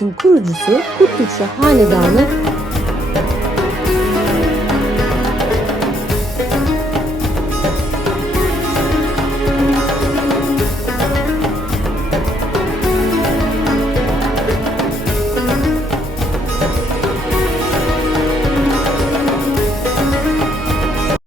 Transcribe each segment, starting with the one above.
Kentin kurucusu Kutlukçu Hanedanı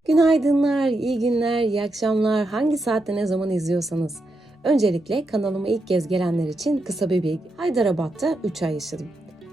Günaydınlar, iyi günler, iyi akşamlar. Hangi saatte ne zaman izliyorsanız. Öncelikle kanalıma ilk kez gelenler için kısa bir bilgi. Hyderabad'da 3 ay yaşadım.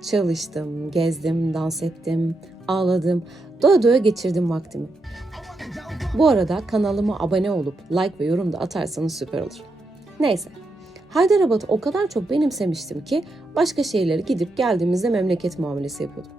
Çalıştım, gezdim, dans ettim, ağladım. Doya doya geçirdim vaktimi. Bu arada kanalıma abone olup like ve yorum da atarsanız süper olur. Neyse. Hyderabad'ı o kadar çok benimsemiştim ki başka şehirlere gidip geldiğimizde memleket muamelesi yapıyordum.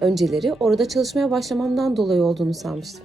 Önceleri orada çalışmaya başlamamdan dolayı olduğunu sanmıştım.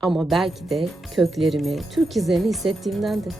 Ama belki de köklerimi, Türk izlerini hissettiğimdendir.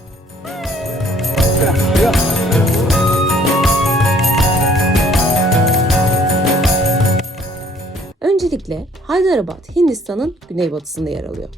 Öncelikle Hyderabad, Hindistan'ın güneybatısında yer alıyor.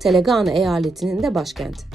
Telangana eyaletinin de başkenti.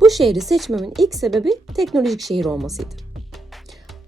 Bu şehri seçmemin ilk sebebi teknolojik şehir olmasıydı.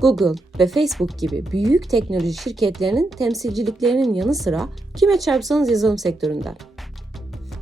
Google ve Facebook gibi büyük teknoloji şirketlerinin temsilciliklerinin yanı sıra kime çarpsanız yazılım sektöründen.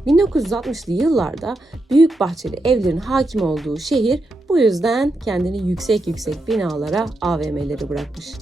1960'lı yıllarda büyük bahçeli evlerin hakim olduğu şehir bu yüzden kendini yüksek yüksek binalara, AVM'leri bırakmış.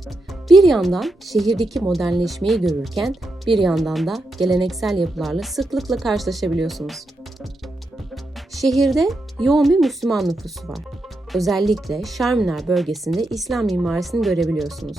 Bir yandan şehirdeki modernleşmeyi görürken bir yandan da geleneksel yapılarla sıklıkla karşılaşabiliyorsunuz. Şehirde yoğun bir Müslüman nüfusu var. Özellikle Şarminar bölgesinde İslam mimarisini görebiliyorsunuz.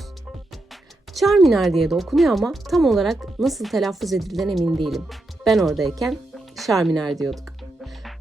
Charminar diye de okunuyor ama tam olarak nasıl telaffuz edildiğinden emin değilim. Ben oradayken Şarminar diyorduk.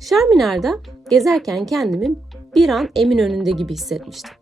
Şarminar'da gezerken kendimi bir an Eminönü'nde gibi hissetmiştim.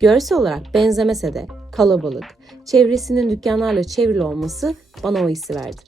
Görsel olarak benzemese de kalabalık, çevresinin dükkanlarla çevrili olması bana o hissi verdi.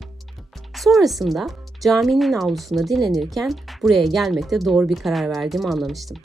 Sonrasında caminin avlusunda dinlenirken buraya gelmekte doğru bir karar verdiğimi anlamıştım.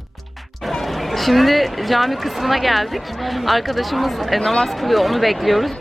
Şimdi cami kısmına geldik. Arkadaşımız e, namaz kılıyor, onu bekliyoruz.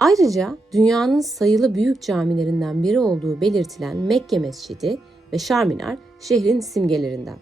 Ayrıca dünyanın sayılı büyük camilerinden biri olduğu belirtilen Mekke Mescidi ve Şarminar şehrin simgelerinden.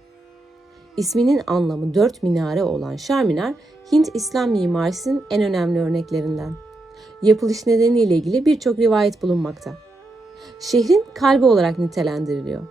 İsminin anlamı dört minare olan Şarminar, Hint İslam mimarisinin en önemli örneklerinden. Yapılış nedeniyle ilgili birçok rivayet bulunmakta. Şehrin kalbi olarak nitelendiriliyor.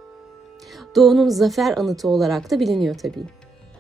Doğu'nun zafer anıtı olarak da biliniyor tabii.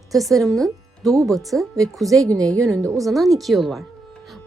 Tasarımının doğu batı ve kuzey güney yönünde uzanan iki yol var.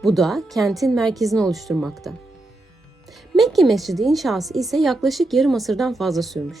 Bu da kentin merkezini oluşturmakta. Mekke Mescidi inşası ise yaklaşık yarım asırdan fazla sürmüş.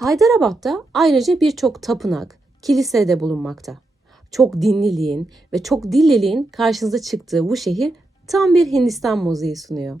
Hyderabad'da ayrıca birçok tapınak, kilise de bulunmakta. Çok dinliliğin ve çok dilliliğin karşınıza çıktığı bu şehir tam bir Hindistan mozaiği sunuyor.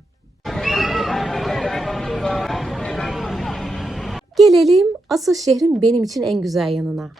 Gelelim asıl şehrin benim için en güzel yanına.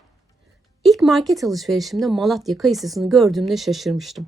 İlk market alışverişimde Malatya kayısısını gördüğümde şaşırmıştım.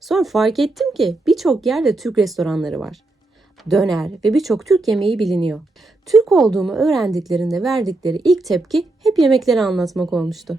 Sonra fark ettim ki birçok yerde Türk restoranları var. Döner ve birçok Türk yemeği biliniyor. Türk olduğumu öğrendiklerinde verdikleri ilk tepki hep yemekleri anlatmak olmuştu.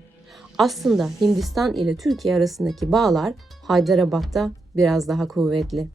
Aslında Hindistan ile Türkiye arasındaki bağlar Hyderabad'da biraz daha kuvvetli.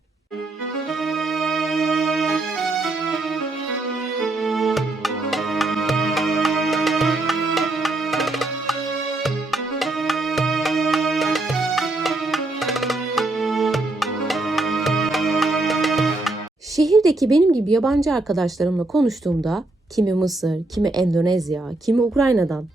Şehirdeki benim gibi yabancı arkadaşlarımla konuştuğumda kimi Mısır, kimi Endonezya, kimi Ukrayna'dan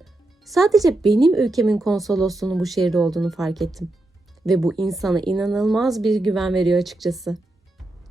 sadece benim ülkemin konsolosluğunun bu şehirde olduğunu fark ettim. Ve bu insana inanılmaz bir güven veriyor açıkçası.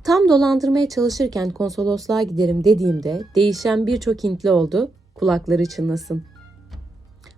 Tam dolandırmaya çalışırken konsolosluğa giderim dediğimde değişen birçok Hintli oldu, kulakları çınlasın.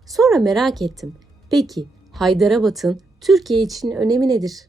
Sonra merak ettim. Peki Hyderabad'ın Türkiye için önemi nedir?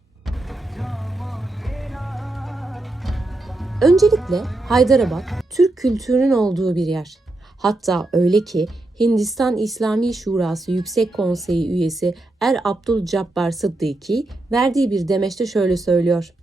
Öncelikle Haydarabad Türk kültürünün olduğu bir yer. Hatta öyle ki Hindistan İslami Şurası Yüksek Konseyi üyesi Er Abdul Cabbar Sıddıki verdiği bir demeçte şöyle söylüyor.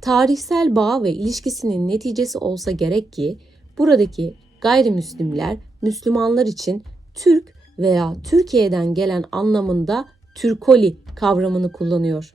Tarihsel bağ ve ilişkisinin neticesi olsa gerek ki buradaki gayrimüslimler Müslümanlar için Türk veya Türkiye'den gelen anlamında Türkoli kavramını kullanıyor.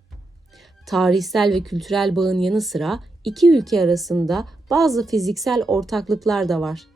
Tarihsel ve kültürel bağın yanı sıra iki ülke arasında bazı fiziksel ortaklıklar da var.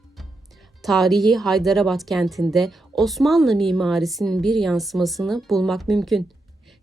Tarihi Haydarabad kentinde Osmanlı mimarisinin bir yansımasını bulmak mümkün.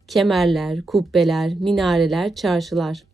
Kemerler, kubbeler, minareler, çarşılar.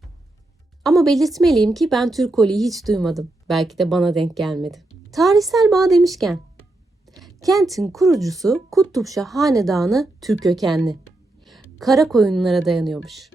Ama belirtmeliyim ki ben Türkoli'yi hiç duymadım. Belki de bana denk gelmedi. Tarihsel bağ demişken, kentin kurucusu Kutlupşah Hanedanı Türk kökenli. Kara koyunlara dayanıyormuş.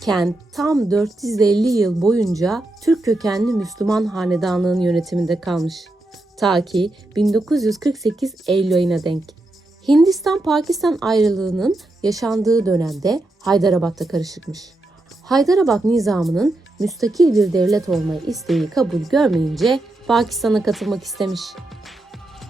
Kent tam 450 yıl boyunca Türk kökenli Müslüman hanedanlığın yönetiminde kalmış. Ta ki 1948 Eylül ayına denk. Hindistan-Pakistan ayrılığının yaşandığı dönemde Haydarabad'da karışıkmış. Haydarabad nizamının müstakil bir devlet olmayı isteği kabul görmeyince Pakistan'a katılmak istemiş.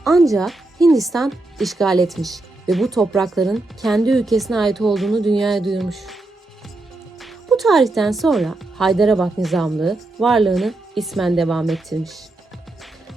Ancak Hindistan işgal etmiş ve bu toprakların kendi ülkesine ait olduğunu dünyaya duyurmuş. Bu tarihten sonra Haydarabad nizamlığı varlığını ismen devam ettirmiş.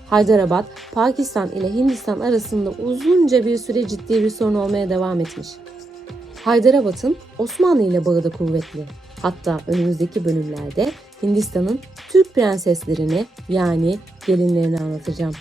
Haydarabad, Pakistan ile Hindistan arasında uzunca bir süre ciddi bir sorun olmaya devam etmiş. Haydarabad'ın Osmanlı ile bağı da kuvvetli. Hatta önümüzdeki bölümlerde Hindistan'ın Türk prenseslerini yani gelinlerini anlatacağım.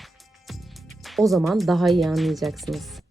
O zaman daha iyi anlayacaksınız.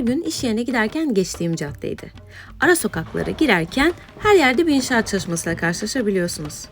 Gün iş yerine giderken geçtiğim caddeydi. Ara sokaklara girerken her yerde bir inşaat çalışmasıyla karşılaşabiliyorsunuz.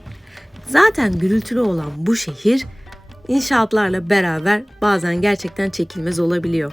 Zaten gürültülü olan bu şehir inşaatlarla beraber bazen gerçekten çekilmez olabiliyor.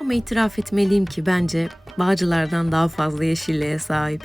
Ama itiraf etmeliyim ki bence Bağcılar'dan daha fazla yeşilliğe sahip.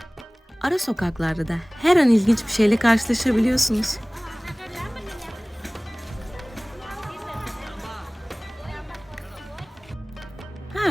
Ara sokaklarda da her an ilginç bir şeyle karşılaşabiliyorsunuz.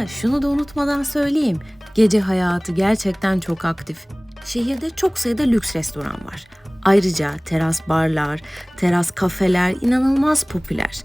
Şunu da unutmadan söyleyeyim. Gece hayatı gerçekten çok aktif. Şehirde çok sayıda lüks restoran var. Ayrıca teras barlar, teras kafeler inanılmaz popüler.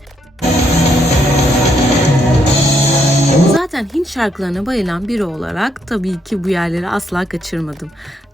Zaten Hint şarkılarına bayılan biri olarak tabii ki bu yerleri asla kaçırmadım.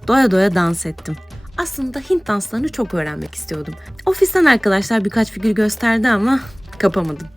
Doya doya dans ettim. Aslında Hint danslarını çok öğrenmek istiyordum. Ofisten arkadaşlar birkaç figür gösterdi ama kapamadım.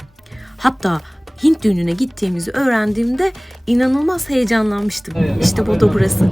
Hatta Hint düğününe gittiğimizi öğrendiğimde inanılmaz heyecanlanmıştım. İşte bu da burası.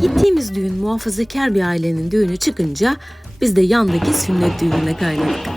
Gittiğimiz düğün muhafazakar bir ailenin düğünü çıkınca biz de yandaki sünnet düğününe kaynadık.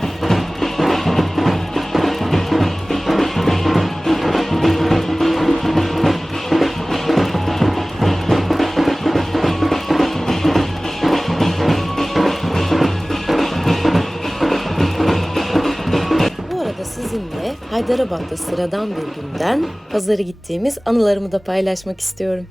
Haydarabad'da sıradan bir günden pazara gittiğimiz anılarımı da paylaşmak istiyorum.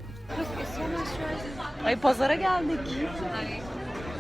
Ay pazara geldik.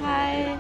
Hi.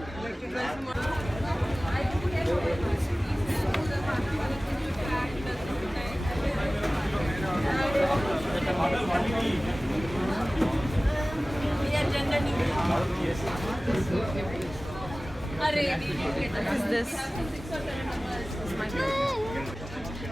Is this?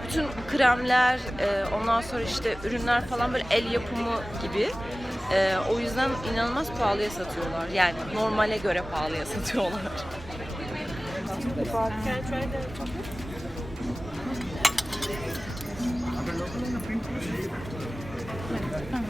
Bütün kremler, e, ondan sonra işte ürünler falan böyle el yapımı gibi. E, o yüzden inanılmaz pahalıya satıyorlar. Yani normale göre pahalıya satıyorlar.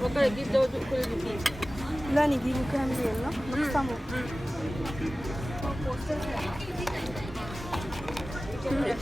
Okay, give 20 rupees. Lani mungkin ambil no? Nuksamu.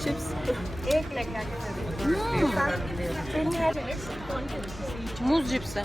Chips. Muz cipsi.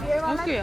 Ya.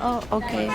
Oh, okay.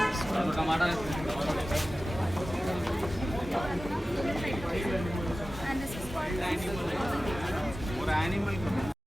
ஒரு அனிமல்